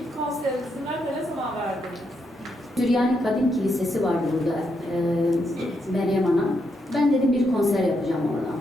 İlk konserinizi ne zaman verdiniz? Süryani Kadın Kilisesi vardı burada e, Meryem Ana. Ben dedim bir konser yapacağım orada.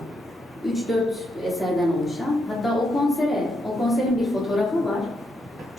3-4 eserden oluşan. Hatta o konsere, o konserin bir fotoğrafı var.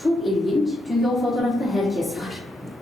Çok ilginç. Çünkü o fotoğrafta herkes var.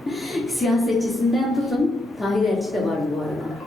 Siyasetçisinden tutun, Tahir Elçi de vardı bu arada.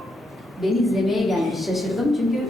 Beni izlemeye gelmiş, şaşırdım çünkü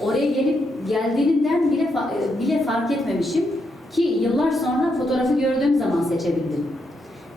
oraya gelip geldiğinden bile bile fark etmemişim ki yıllar sonra fotoğrafı gördüğüm zaman seçebildim.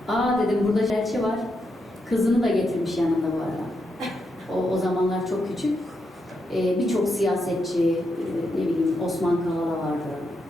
Aa dedim burada elçi var. Kızını da getirmiş yanında bu arada. O, o zamanlar çok küçük. Ee, Birçok siyasetçi, e, ne bileyim Osman Kavala vardı.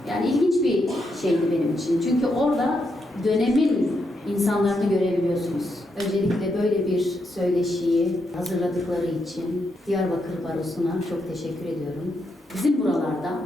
Yani ilginç bir şeydi benim için. Çünkü orada dönemin insanlarını görebiliyorsunuz. Öncelikle böyle bir söyleşiyi hazırladıkları için Diyarbakır Barosu'na çok teşekkür ediyorum. Bizim buralarda,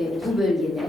e, bu bölgede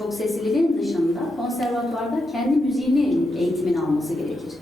çok sesliliğin dışında konservatuvarda kendi müziğinin eğitimini alması gerekir.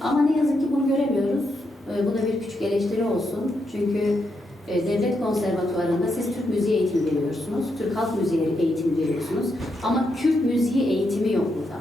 Ama ne yazık ki bunu göremiyoruz. E, Bu da bir küçük eleştiri olsun. Çünkü e, devlet konservatuvarında siz Türk müziği eğitimi veriyorsunuz, Türk halk müziği eğitimi veriyorsunuz. Ama Kürt müziği eğitimi yok burada.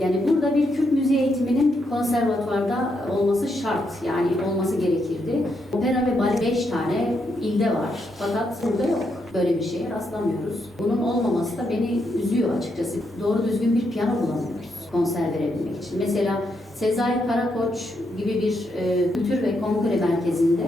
Yani burada bir Kürt müziği eğitiminin konservatuvarda olması şart, yani olması gerekirdi. Opera ve bale 5 tane ilde var. Fakat burada yok. Böyle bir şeye rastlamıyoruz. Bunun olmaması da beni üzüyor açıkçası. Doğru düzgün bir piyano bulamıyoruz konser verebilmek için. Mesela Sezai Karakoç gibi bir e, kültür ve kongre merkezinde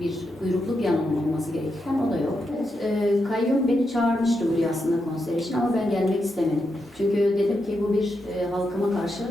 bir kuyruklu piyanonun olması gerekirken o da yok. E, kayyum beni çağırmıştı buraya aslında konser için ama ben gelmek istemedim. Çünkü dedim ki bu bir e, halkıma karşı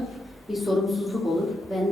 bir sorumsuzluk olur. Ben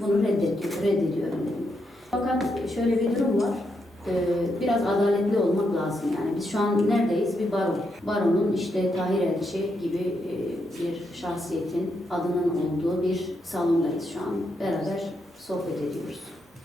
bunu reddediyorum, reddediyorum dedim. Fakat şöyle bir durum var. Ee, biraz adaletli olmak lazım yani. Biz şu an neredeyiz? Bir baro. Baronun işte Tahir Elçi gibi e, bir şahsiyetin adının olduğu bir salondayız şu an. Beraber sohbet ediyoruz.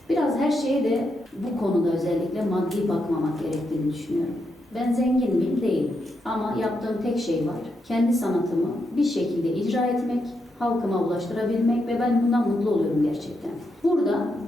Biraz her şeye de bu konuda özellikle maddi bakmamak gerektiğini düşünüyorum. Ben zengin miyim? Değilim. Ama yaptığım tek şey var. Kendi sanatımı bir şekilde icra etmek, halkıma ulaştırabilmek ve ben bundan mutlu oluyorum gerçekten.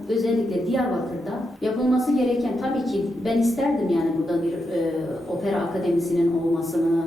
Özellikle Diyarbakır'da yapılması gereken tabii ki ben isterdim yani burada bir e, opera akademisinin olmasını,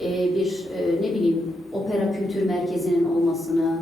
e, bir e, ne bileyim opera kültür merkezinin olmasını,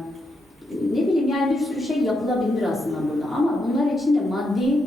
ne bileyim yani bir sürü şey yapılabilir aslında burada ama bunlar için de maddi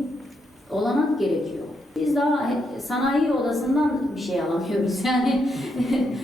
olanak gerekiyor. Biz daha sanayi odasından bir şey alamıyoruz. Yani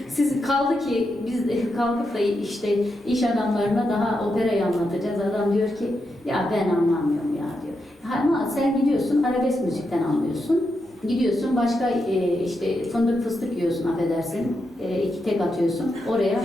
siz kaldı ki biz kalkıp da işte iş adamlarına daha operayı anlatacağız. Adam diyor ki ya ben anlamıyorum ya diyor. Ama sen gidiyorsun arabesk müzikten anlıyorsun. Gidiyorsun başka e, işte fındık fıstık yiyorsun affedersin. E, iki tek atıyorsun. Oraya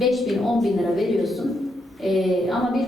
5 bin 10 bin lira veriyorsun. E, ama bir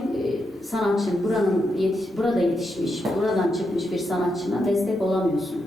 e, sanatçı buranın yetiş, burada yetişmiş, buradan çıkmış bir sanatçına destek olamıyorsun.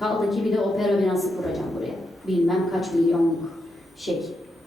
Kaldı ki bir de opera binası kuracağım buraya. Bilmem kaç milyonluk şey.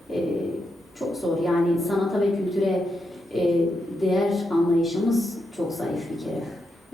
E, çok zor yani sanata ve kültüre e, değer anlayışımız çok zayıf bir kere.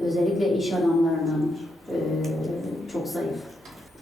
Özellikle iş adamlarının e, çok zayıf.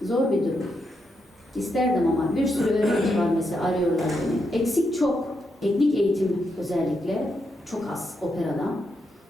Zor bir durum. İsterdim ama bir sürü öğrenci var mesela arıyorlar beni. Eksik çok. Teknik eğitim özellikle çok az operada.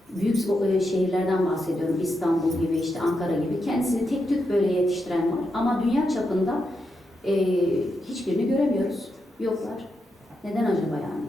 Büyük e, şehirlerden bahsediyorum. İstanbul gibi, işte Ankara gibi. Kendisini tek tük böyle yetiştiren var. Ama dünya çapında e, hiçbirini göremiyoruz. Yoklar. Neden acaba yani?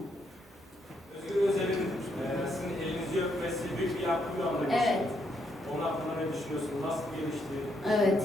Özgür Özel'in e, sizin elinizi öpmesi büyük bir yapı bir anda. Evet. Onun hakkında ne düşünüyorsunuz? Nasıl gelişti? Evet,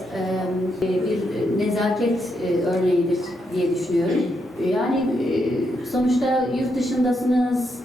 e, bir nezaket e, örneğidir diye düşünüyorum. Yani e, sonuçta yurt dışındasınız,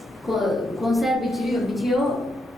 konser bitiriyor, bitiyor,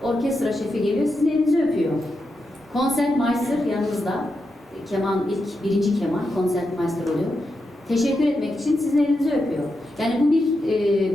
orkestra şefi geliyor, sizin elinizi öpüyor. Konsermeister yanınızda, keman ilk birinci keman konsermeister oluyor. Teşekkür etmek için sizin elinizi öpüyor. Yani bu bir e,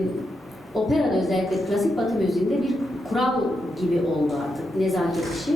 operada özellikle klasik batı müziğinde bir kural gibi oldu artık nezaket işi.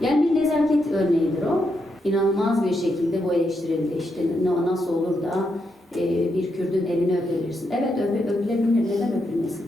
Yani bir nezaket örneğidir o. İnanılmaz bir şekilde bu eleştirildi. İşte nasıl olur da e, bir Kürdün elini öpebilirsin. Evet öpülebilir. Neden öpülmesin?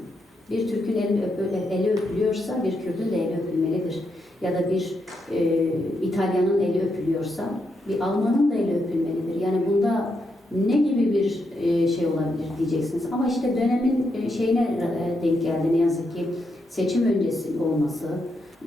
Bir Türk'ün elini öpüle, eli öpülüyorsa bir Kürdün de eli öpülmelidir. Ya da bir e, İtalyanın eli öpülüyorsa bir Almanın da eli öpülmelidir. Yani bunda ne gibi bir e, şey olabilir diyeceksiniz. Ama işte dönemin e, şeyine e, denk geldi ne yazık ki seçim öncesi olması,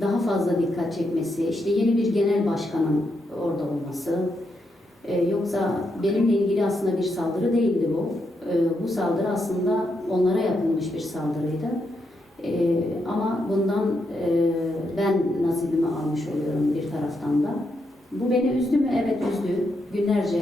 daha fazla dikkat çekmesi, işte yeni bir genel başkanın orada olması. Ee, yoksa benimle ilgili aslında bir saldırı değildi bu. Ee, bu saldırı aslında onlara yapılmış bir saldırıydı. Ee, ama bundan e, ben nasibimi almış oluyorum bir taraftan da. Bu beni üzdü mü? Evet üzdü. Günlerce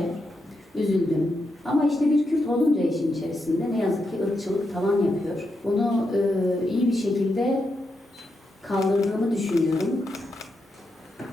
üzüldüm. Ama işte bir Kürt olunca işin içerisinde ne yazık ki ırkçılık tavan yapıyor. Bunu e, iyi bir şekilde kaldırdığımı düşünüyorum.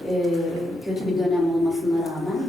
E, kötü bir dönem olmasına rağmen.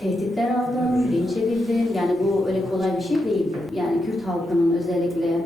Tehditler aldım, linç edildim. Yani bu öyle kolay bir şey değildi. Yani Kürt halkının özellikle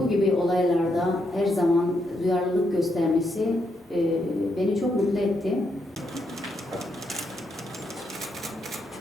bu gibi olaylarda her zaman duyarlılık göstermesi e, beni çok mutlu etti.